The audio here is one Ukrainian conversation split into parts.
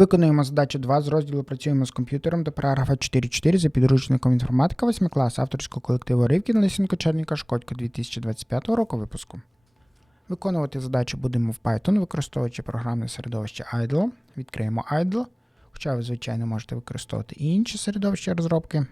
Виконуємо задачу 2 з розділу Працюємо з комп'ютером до параграфа 4.4 за підручником інформатика 8 клас авторського колективу Ривкін Лисенко Черніка Шкодько 2025 року випуску. Виконувати задачу будемо в Python, використовуючи програмне середовище IDLE. Відкриємо IDLE, хоча ви, звичайно, можете використовувати і інші середовища розробки.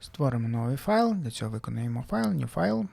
Створимо новий файл. Для цього виконуємо файл, new file.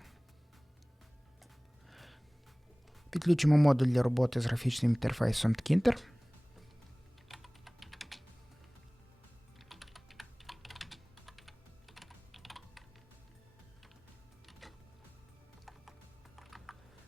Підключимо модуль для роботи з графічним інтерфейсом Tkinter.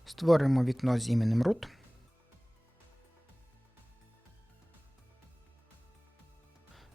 Створимо вікно з іменем root.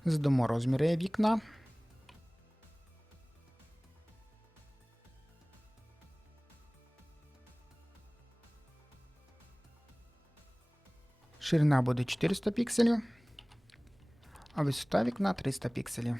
Задамо розміри вікна. Ширина буде 400 пікселів, а висота вікна 300 пікселів.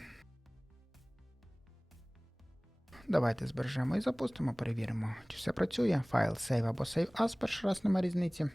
Давайте збережемо і запустимо, перевіримо, чи все працює. Файл Save або Save As, перший раз немає різниці.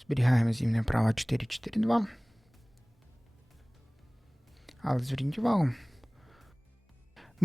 Зберігаємо з іменем права 442. Але зверніть увагу.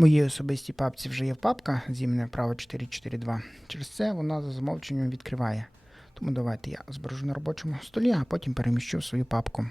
Моїй особистій папці вже є папка з іменем право 442. Через це вона за замовченням відкриває. Тому давайте я збережу на робочому столі, а потім переміщу свою папку.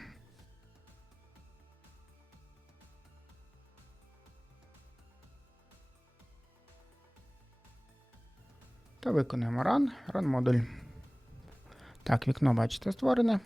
Та виконуємо run, run модуль. Так, вікно, бачите, створене.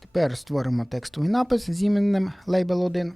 Тепер створимо текстовий напис з іменем Label 1.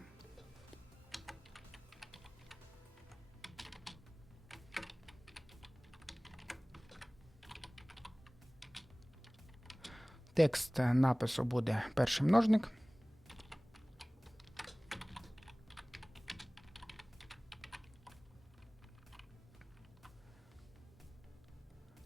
Текст напису буде перший множник.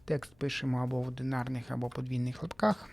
Текст пишемо або в одинарних, або подвійних лапках.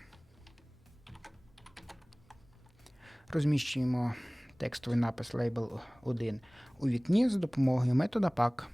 Розміщуємо текстовий напис Label 1 у вікні за допомогою метода pack.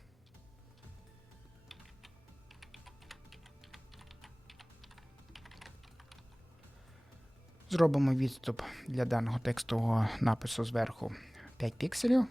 Зробимо відступ для даного текстового напису зверху 5 пікселів.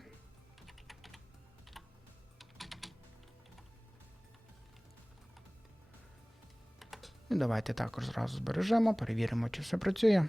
І давайте також зразу збережемо, перевіримо, чи все працює.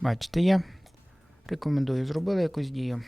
Бачите, є. Рекомендую, зробили якусь дію.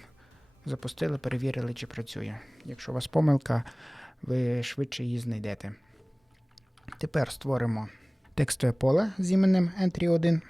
Запустили, перевірили, чи працює. Якщо у вас помилка, ви швидше її знайдете. Тепер створимо текстове поле з іменем Entry1.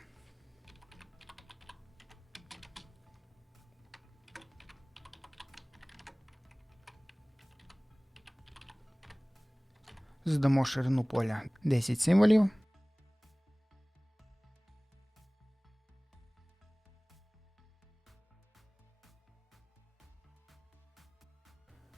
Задамо ширину поля 10 символів.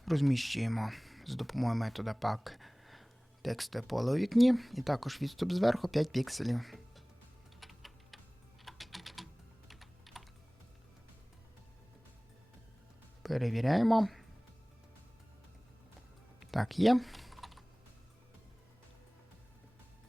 Розміщуємо з допомогою метода pack текстове поле у вікні і також відступ зверху 5 пікселів. Перевіряємо. Так, є.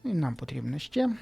І нам потрібно ще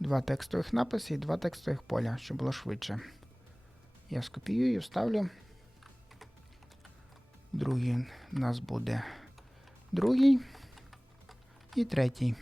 два текстових написи і два текстових поля, щоб було швидше. Я скопіюю вставлю. Другий у нас буде другий і третій.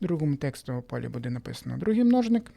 В другому текстовому полі буде написано другий множник.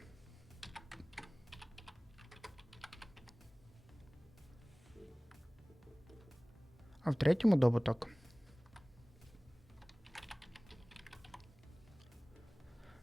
А в третьому добуток.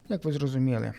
Як ви зрозуміли,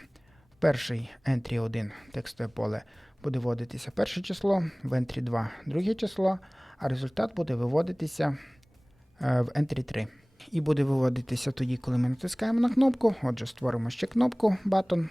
перший entry 1 текстове поле буде вводитися перше число, в entry 2 друге число, а результат буде виводитися в entry 3. І буде виводитися тоді, коли ми натискаємо на кнопку. Отже, створимо ще кнопку button.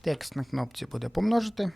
Текст на кнопці буде помножити.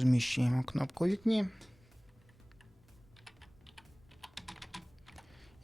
Розміщуємо кнопку вікні.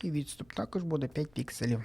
І відступ також буде 5 пікселів.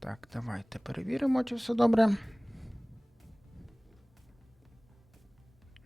Так, давайте перевіримо, чи все добре.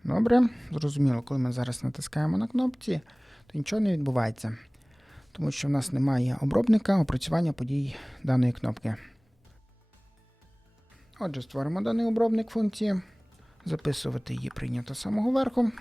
Добре, зрозуміло, коли ми зараз натискаємо на кнопці, то нічого не відбувається, тому що в нас немає обробника опрацювання подій даної кнопки. Отже, створимо даний обробник функції. Записувати її прийнято самого верху.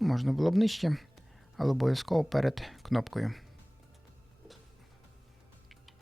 Можна було б нижче, але обов'язково перед кнопкою.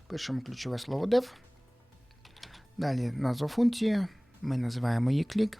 Пишемо ключове слово dev. Далі назву функції. Ми називаємо її клік.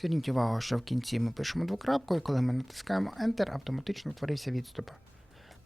Зверніть увагу, що в кінці ми пишемо двокрапку, і коли ми натискаємо Enter, автоматично утворився відступ.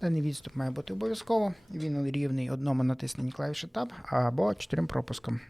Даний відступ має бути обов'язково, він рівний одному натисненні клавіші Tab або чотирьом пропускам.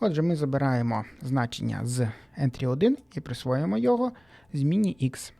Отже, ми забираємо значення з Entry 1 і присвоїмо його зміні X.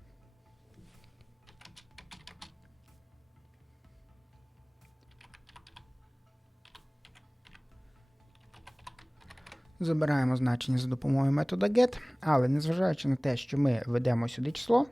Забираємо значення за допомогою метода get, але незважаючи на те, що ми ведемо сюди число,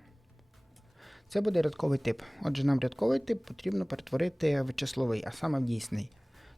це буде рядковий тип. Отже, нам рядковий тип потрібно перетворити в числовий, а саме в дійсний.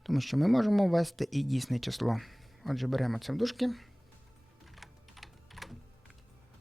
Тому що ми можемо ввести і дійсне число. Отже, беремо це в дужки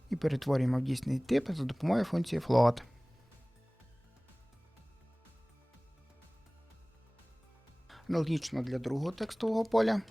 і перетворюємо в дійсний тип за допомогою функції float. Аналогічно для другого текстового поля.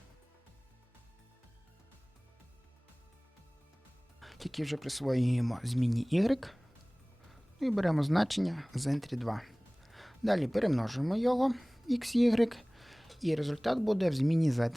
Тільки вже присвоюємо зміні y. І беремо значення з entry 2. Далі перемножуємо його xy, і результат буде в зміні z.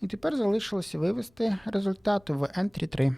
І тепер залишилося вивести результат в entry 3.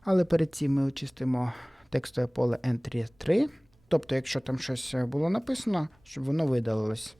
Але перед цим ми очистимо текстове поле entry 3. Тобто, якщо там щось було написано, щоб воно видалилось.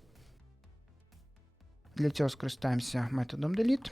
Для цього скористаємося методом delete.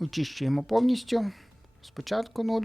Очищуємо повністю. Спочатку 0.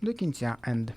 До кінця end.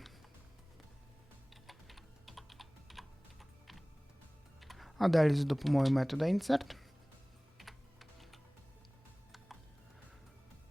А далі за допомогою метода insert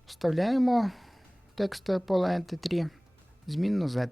вставляємо текстове поле ent3 змінну z.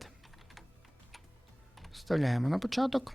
Вставляємо на початок.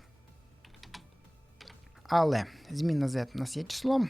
Але змінна z у нас є числом.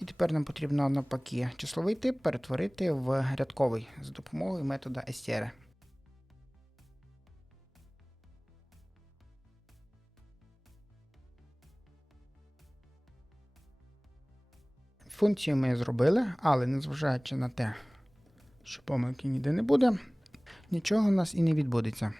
І тепер нам потрібно навпаки числовий тип перетворити в рядковий за допомогою метода str. Функцію ми зробили, але незважаючи на те, що помилки ніде не буде, нічого у нас і не відбудеться.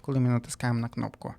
Коли ми натискаємо на кнопку.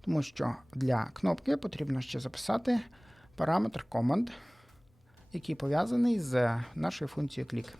Тому що для кнопки потрібно ще записати параметр command, який пов'язаний з нашою функцією click.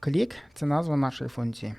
Click – це назва нашої функції.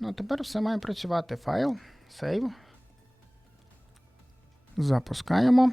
Ну, тепер все має працювати. Файл, Save. Запускаємо.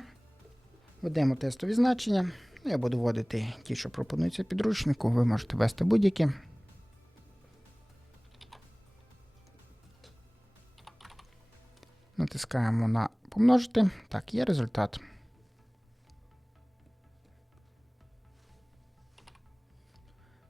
Введемо тестові значення. Я буду вводити ті, що пропонуються підручнику. Ви можете ввести будь-які. Натискаємо на помножити. Так, є результат.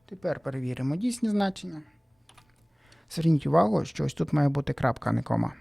Тепер перевіримо дійсні значення. Зверніть увагу, що ось тут має бути крапка, а не кома.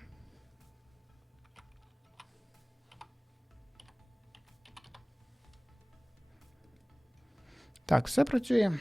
Так, все працює.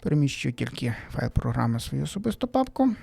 Переміщу тільки файл програми свою особисту папку.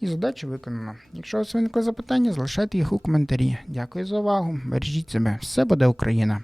І задача виконана. Якщо у вас виникли запитання, залишайте їх у коментарі. Дякую за увагу. Бережіть себе. Все буде Україна!